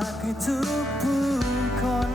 ากให้ทุกผู้คน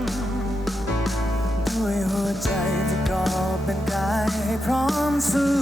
ด้วยหัวใจที่ก่อเป็นกายให้พร้อมสู้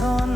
ทน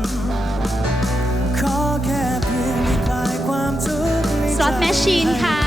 ขอแค่เพียงได้คลายความทุกข์ในสล็อตใจแมชชีนค่ะ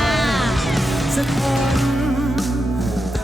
สักคน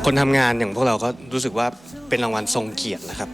คนทำงานอย่างพวกเราก็รู้สึกว่าเป็นรางวัลทรงเกียรตินะครับ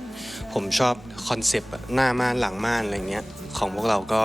ผมชอบคอนเซปต์อะหน้าม่านหลังม่านอะไรเงี้ยของพวกเราก็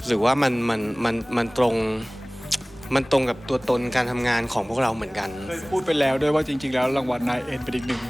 รู้สึกว่ามันมันมันมันตรง มันตรงกับตัวตนการทำงานของพวกเราเหมือนกัน เคยพูดไปแล้วด้วยว่าจริง ๆ แล้วรางวัลนายเอ็นเป็นอีกหนึ่ง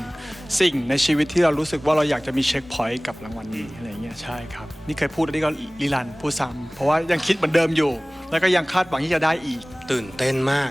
สิ่งในชีวิตที่เรารู้สึกว่าเราอยากจะมีเช็คพอยต์กับรางวัลนี้อะไรเงี้ยใช่ครับ นี่เคยพูดอันนี้ก็ลีลันพูดซ้ำเพราะว่ายังคิดเหมือนเดิมอยู่ แล้วก็ยังคาดหวังที่จะได้อีก ตื่นเต้นมาก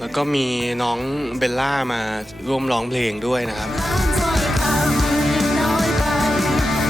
แล้วก็มีน้องเบลล่ามาร่วมร้องเพลงด้วยนะครับถ้อยคำน้อยไป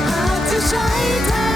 หากจะใช้แทน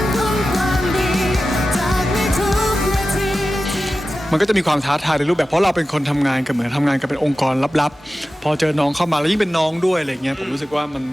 มันก็จะมีความท้าทายในรูปแบบเพราะเราเป็นคนทำงานกับเหมือนทำงานกับเป็นองค์กรลับๆ พอเจอน้องเข้ามาแล้วยิ่งเป็นน้องด้วยอะไรเงี้ยผมรู้สึกว่ามัน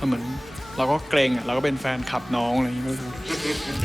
มันเหมือนเราก็เกรงอะเราก็เป็นแฟนคลับน้องอะไรอย่างเงี้ยก็รู้สึก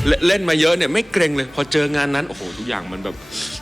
เล่นเล่นมาเยอะเนี่ยไม่เกรงเลย พอเจองานนั้น โอ้โห ทุกอย่างมันแบบ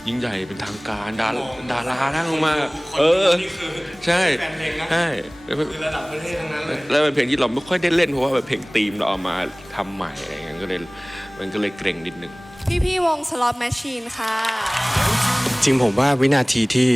ยิ่งใหญ่เป็นทางการดาราดาราทั้งมา เออ ใช่ใช่แล้วเป็นระดับประเทศทั้งนั้นเลยแล้วเป็นเพลงที่เราไม่ค่อยได้เล่นเพราะว่าเป็นเพลงธีมเราเอามาทำใหม่อะไรอย่างเงี้ยก็เลย มันก็เลยเกรงนิดนึง พี่พี่ๆวงสล็อตแมชชีนค่ะ จริงผมว่าวินาทีที่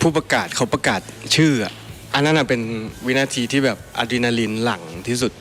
ผู้ประกาศเขาประกาศชื่ออะอันนั้นนะเป็นวินาทีที่แบบอะดรีนาลินหลั่งที่สุด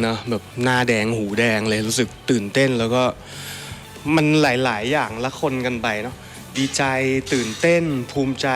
เนอะแบบหน้าแดงหูแดงเลยรู้สึกตื่นเต้นแล้วก็มันหลาย ๆ อย่างละคนกันไปเนาะดีใจตื่นเต้น ภูมิใจ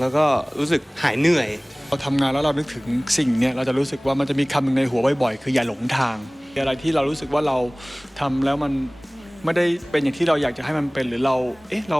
แล้วก็รู้สึกหายเหนื่อย เราทำงานแล้วเรานึกถึงสิ่งเนี้ยเราจะรู้สึกว่ามันจะมีคำหนึ่งในหัวบ่อยๆ คืออย่าหลงทาง อะไรที่เรารู้สึกว่าเราทำแล้วมันไม่ได้เป็นอย่างที่เราอยากจะให้มันเป็นหรือเรา เอ๊ะเรา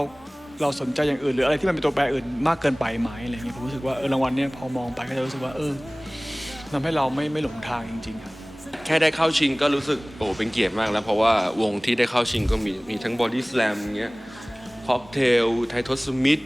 เราสนใจอย่างอื่น หรืออะไรที่มันเป็นตัวแปรอื่นมากเกินไปไหมอะไรเงี้ยผมรู้สึกว่าเออรางวัลเนี้ยพอมองไปก็จะรู้สึกว่าเออทำให้เราไม่ไม่หลงทางจริงๆครับ แค่ได้เข้าชิงก็รู้สึกโอ้เป็นเกียรติมากแล้ว เพราะว่าวงที่ได้เข้าชิงก็มีมีทั้งบอดี้ส a ลมเงี้ยค็อกเทลไททอสมิธ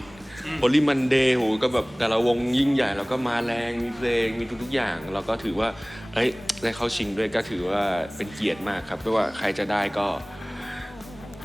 โอลิมันเดย์โหก็แบบแต่ละวงยิ่งใหญ่แล้วก็มาแรงมีเพลงมีทุกๆอย่างเราก็ถือว่า เอ้ยได้เข้าชิงด้วยก็ถือว่าเป็นเกียรติมากครับไม่ว่าใครจะได้ก็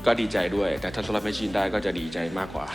ก็ดีใจด้วย แต่ถ้าสำหรับแมชชีนได้ก็จะดีใจมากกว่า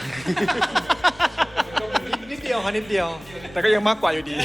นิดเดียวค่ะนิดเดียว แต่ก็ยังมากกว่าอยู่ดี